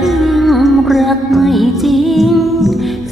ทิ้งรักไม่จริง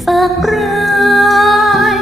ฝักราย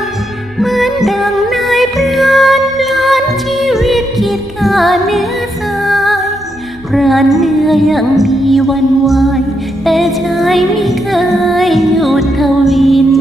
เหมือนดังนายพรานล้านชีวิตคิดค่าเนื้อทายพรานเนื้อยังมีวันวายแต่ชายไม่เคยหยุดทวิน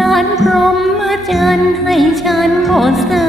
ล้านพรหมาจันให้ฉันหมดสา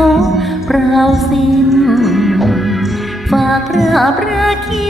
วเราสิ้นฝากราบราคี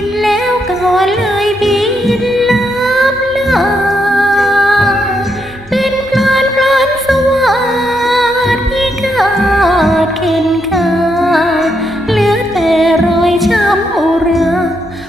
ช้ำอุรา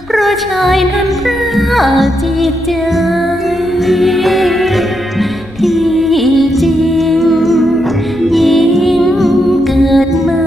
เพราะชายนั้นพระจิตใจ ที่จริงหญิงเกิดมา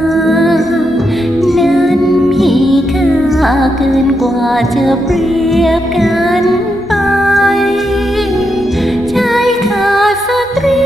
นั้นมีค่าเกินกว่าจะเปรียบกันไปชายขาสตรี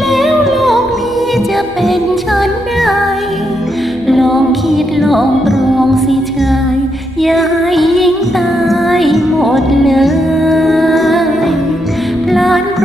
แล้วโลกนี้จะเป็นฉันใดลองคิดลองตรองสิ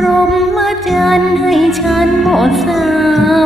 รหมจันทร์ให้ฉันหมดสา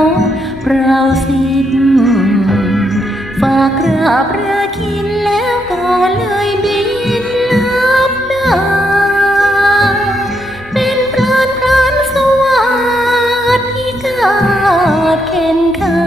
วเปล่าสิ้น ฝากกราบราคินแล้วก็เลยบินลับดาเป็นพรานพรานสวัสดิ์ที่ขาดเข็นขา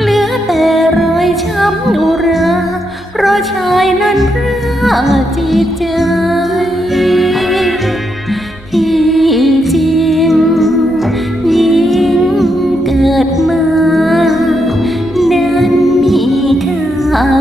เหลือแต่รอยช้ำอุราเพราะชายนั้นพระจิตใจ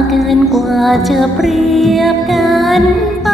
เกินกว่าจะเปรียบกันไป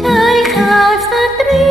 ชายขาดสตรี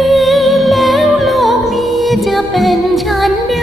แล้วโลกนี้จะเป็นฉันใด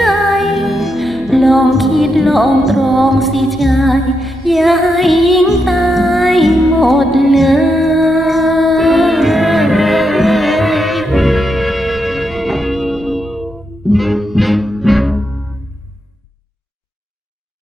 ลองคิดลองตรองสิชาย อย่าให้